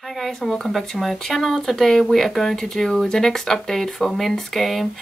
Hi guys and welcome back to my channel. Today we are going to do the next update for MinsGame.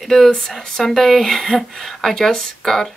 It is Sunday. I just got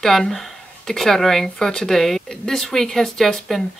done decluttering for today. This week has just been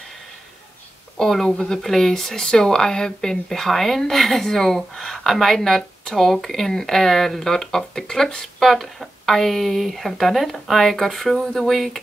all over the place so I have been behind so I might not talk in a lot of the clips but I have done it. I got through the week.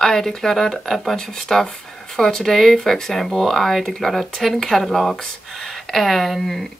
I decluttered a bunch of stuff for today. For example, I decluttered 10 catalogs and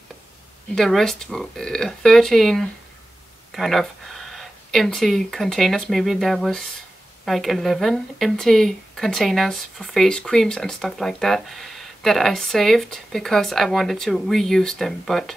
the rest, uh, 13 kind of empty containers. Maybe there was like 11 empty containers for face creams and stuff like that that I saved because I wanted to reuse them. But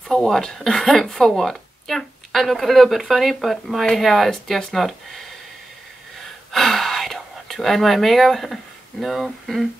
for what? for what? Yeah. I look a little bit funny, but my hair is just not... To. And my makeup? No. Mm.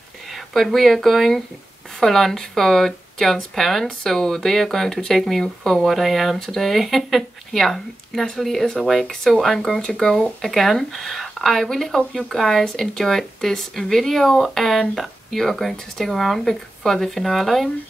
But we are going for lunch for John's parents, so they are going to take me for what I am today. yeah, Natalie is awake, so I'm going to go again. I really hope you guys enjoyed this video and you are going to stick around for the finale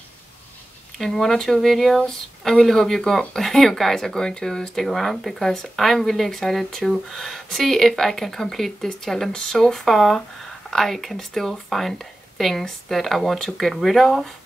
in one or two videos. I really hope you go you guys are going to stick around because I'm really excited to see if I can complete this challenge. So far I can still find things that I want to get rid of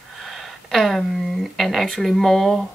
um, and actually more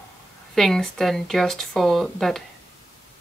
things than just for that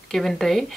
given day.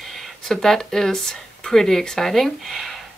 So that is pretty exciting.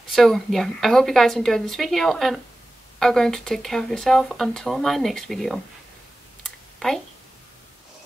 So yeah, I hope you guys enjoyed this video and are going to take care of yourself until my next video. Bye.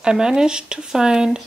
I managed to find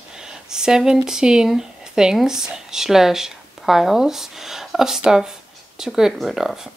17 things slash piles of stuff to get rid of.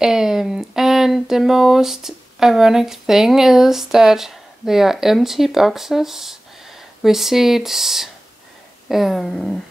Um, and the most ironic thing is that they are empty boxes, receipts, um,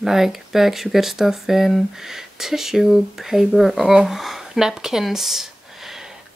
like bags you get stuff in, tissue, paper or napkins,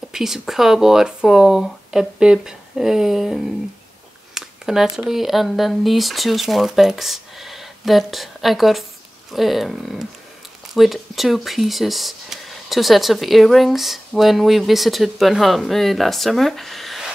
a piece of cardboard for a bib um, for Natalie and then these two small bags that I got um, with two pieces, two sets of earrings when we visited Bornholm uh, last summer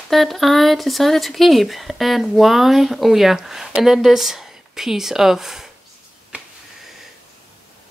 that I decided to keep. And why? Oh yeah, and then this piece of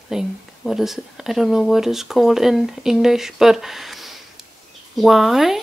thing. What is it? I don't know what it's called in English, but why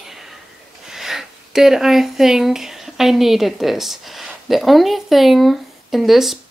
did I think I needed this? The only thing in this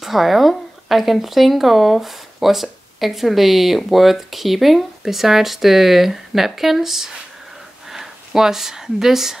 pile I can think of was actually worth keeping, besides the napkins, was this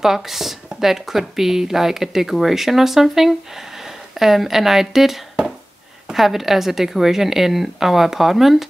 box that could be like a decoration or something. Um, and I did have it as a decoration in our apartment,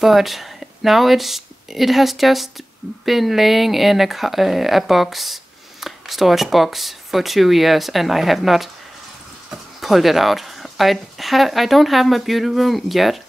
but now it's it has just been laying in a, uh, a box, storage box for two years and I have not pulled it out. I I don't have my beauty room yet,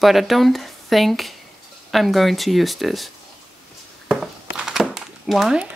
but I don't think I'm going to use this. Why?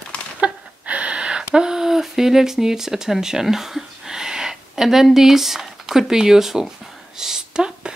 oh, Felix needs attention. and then these could be useful. Stop.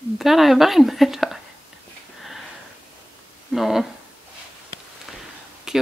Där är värme No.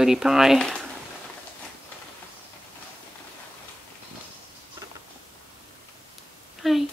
Cutie pie. Hi.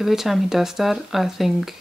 Every time he does that, I think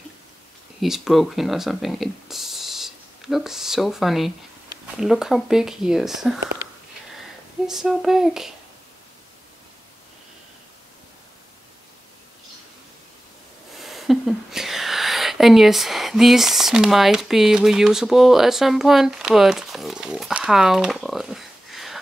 he's broken or something. It looks so funny. Look how big he is. he's so big. and yes, these might be reusable at some point, but how...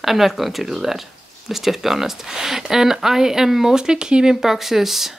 I'm not going to do that. Let's just be honest. And I am mostly keeping boxes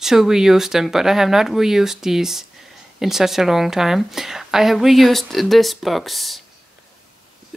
to reuse them, but I have not reused these in such a long time. I have reused this box,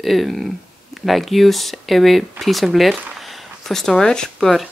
um, like use every piece of lid for storage, but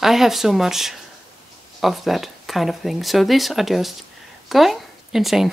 I have so much of that kind of thing. So these are just going insane.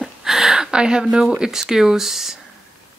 I have no excuse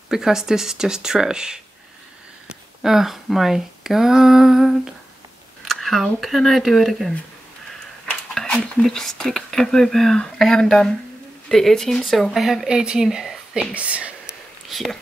because this is just trash. Oh my god. How can I do it again? I have lipstick everywhere. I haven't done the 18, so I have 18 things here.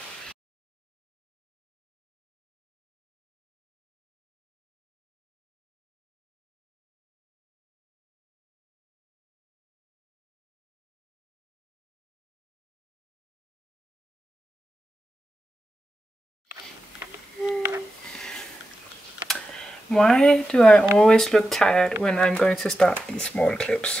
Why do I always look tired when I'm going to start these small clips?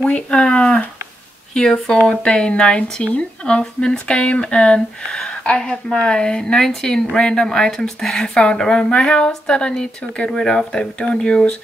We are here for day 19 of MinsGame and I have my 19 random items that I found around my house that I need to get rid of that we don't use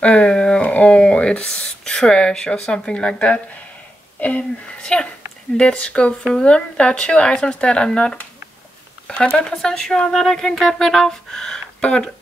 uh, or it's trash or something like that. Um, so yeah, let's go through them. There are two items that I'm not 100% sure that I can get rid of but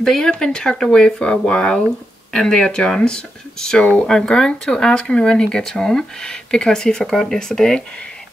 they have been tucked away for a while and they are John's. So I'm going to ask him when he gets home because he forgot yesterday.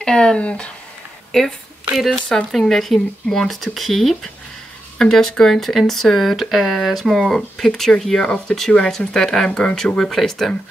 And if it is something that he wants to keep, I'm just going to insert a small picture here of the two items that I'm going to replace them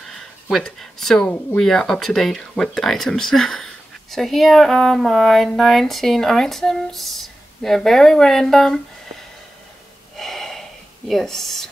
with. So we are up to date with the items. so here are my 19 items. They're very random. Yes,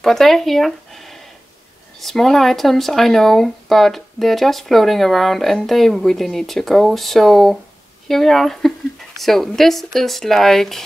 but they're here. Small items, I know, but they're just floating around and they really need to go. So here we are. so this is like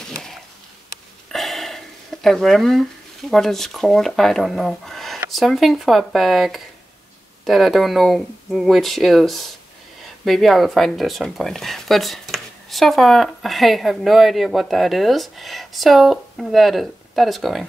a rim. What it's called, I don't know. Something for a bag that I don't know which is. Maybe I will find it at some point. But so far I have no idea what that is. So that is that is going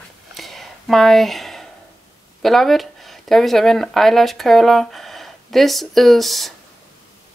my beloved W7 eyelash curler. This is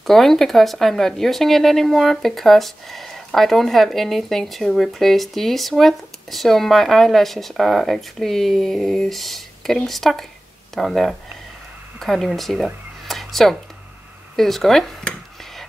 going because I'm not using it anymore because I don't have anything to replace these with. So my eyelashes are actually getting stuck down there. I can't even see that. So this is going.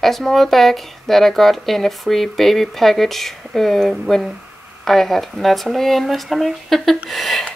A small bag that I got in a free baby package uh, when I had Natalie in my stomach.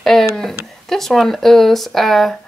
um, this one is a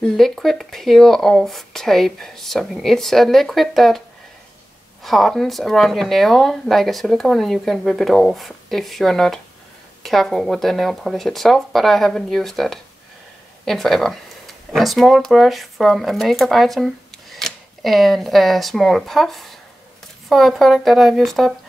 liquid peel off tape something. It's a liquid that hardens around your nail like a silicone and you can rip it off if you're not careful with the nail polish itself but I haven't used that in forever. A small brush from a makeup item and a small puff for a product that I've used up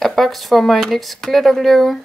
a box for my NYX glitter glue,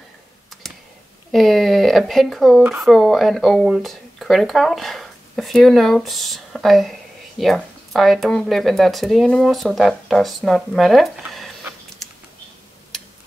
a pin code for an old credit card, a few notes. I yeah, I don't live in that city anymore, so that does not matter.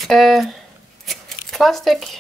A plastic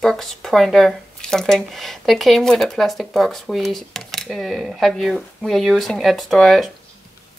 box pointer, something that came with a plastic box we uh, have you we are using at storage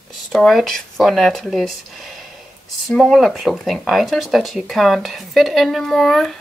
storage for Natalie's smaller clothing items that you can't fit anymore.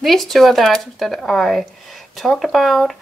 These two are the items that I talked about.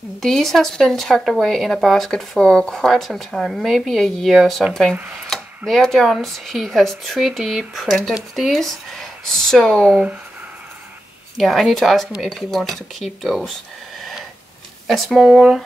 These has been tucked away in a basket for quite some time, maybe a year or something. They are John's. He has 3D printed these. So, yeah, I need to ask him if he wants to keep those. A small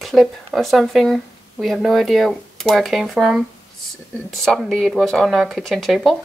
clip or something. We have no idea where it came from suddenly it was on our kitchen table.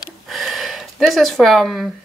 This is from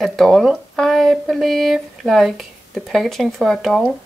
a doll, I believe, like the packaging for a doll.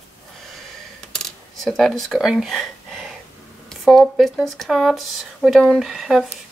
So that is going. Four business cards. We don't have,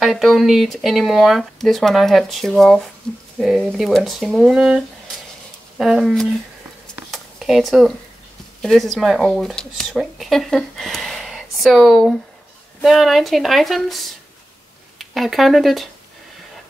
I don't need anymore. This one I had two of, uh, Liv and Simone. Um, Kato. This is my old swing. so there are 19 items. I have counted it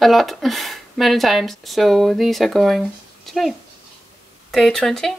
a lot, many times. So these are going today. Day 20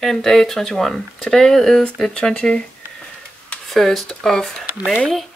and day 21. Today is the 21st of May.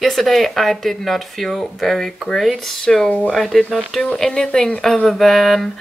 Yesterday I did not feel very great, so I did not do anything other than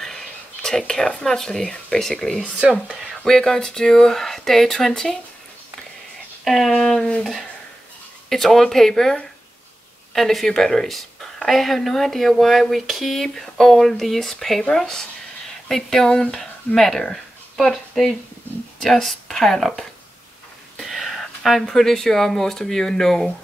take care of Natalie, basically. So we are going to do day 20 and it's all paper and a few batteries. I have no idea why we keep all these papers they don't matter, but they just pile up. I'm pretty sure most of you know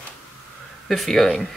the feeling.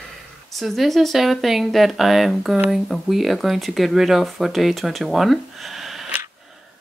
So this is everything that I am going, uh, we are going to get rid of for day 21.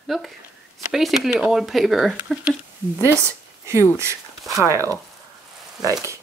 Look, it's basically all paper. this huge pile, like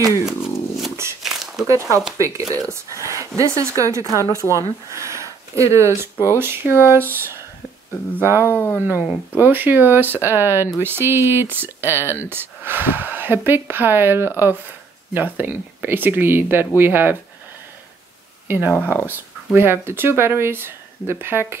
huge. Look at how big it is. This is going to count as one. It is brochures, vow, no, brochures and receipts and a big pile of nothing, basically, that we have in our house. We have the two batteries, the pack,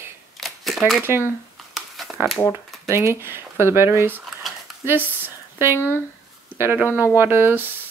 the packaging, cardboard thingy for the batteries. This thing that I don't know what is,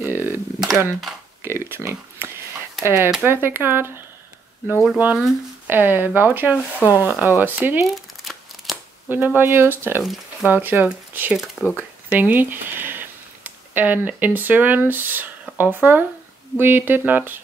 uh, John gave it to me. A birthday card, an old one, a voucher for our city we never used, a voucher checkbook thingy, an insurance offer we did not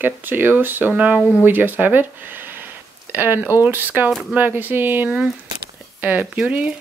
get to use, so now we just have it. An old scout magazine, a beauty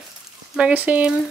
magazine,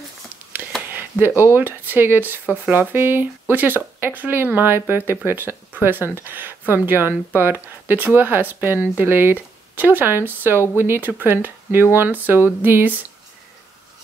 the old tickets for Fluffy, which is actually my birthday pre present from John, but the tour has been delayed two times, so we need to print new ones, so these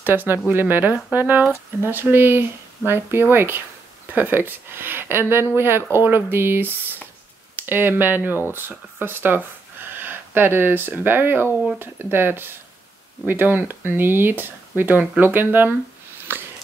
does not really matter right now. And Natalie might be awake. Perfect. And then we have all of these uh, manuals for stuff that is very old, that we don't need, we don't look in them.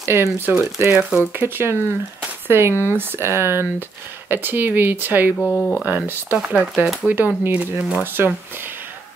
Um, so they are for kitchen things and a TV table and stuff like that. We don't need it anymore. So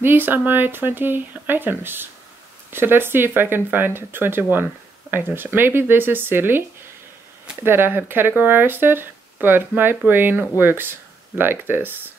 these are my 20 items. So let's see if I can find 21 items. Maybe this is silly that I have categorized it, but my brain works like this.